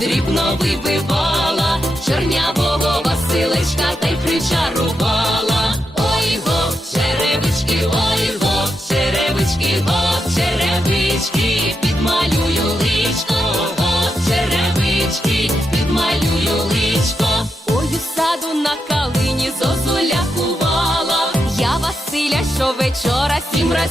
дрібно вибивала, чорнявого Василечка та й причарувала. Ой го, черевички, ой го, черевички, го, черевички, підмалюю личко, го, черевички, підмалюю личко. Ой, у саду на калині зозуля кувала, я Василя щовечора сім раз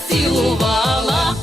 цілувала.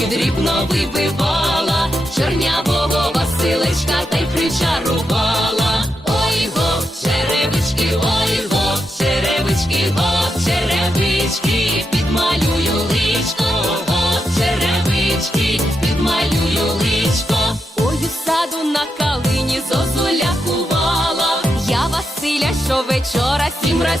Дрібно вибивала, чорнявого Василечка та й причарувала. Ой го, черевички, ой го, черевички, го, черевички, підмалюю личко, го, черевички, підмалюю личко. Ой, саду на калині зозуля кувала, я Василя щовечора сім раз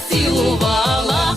цілувала.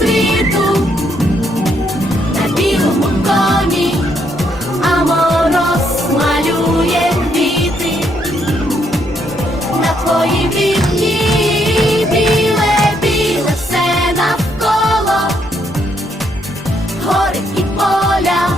світу, на білому коні, а мороз малює квіти, на твоїм вікні біле, біле навколо, гори і поля,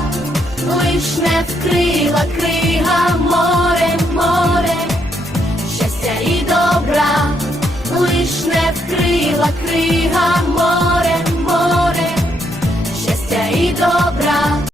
лиш вкрила крига море, море. Щастя і добра, лиш не вкрила крига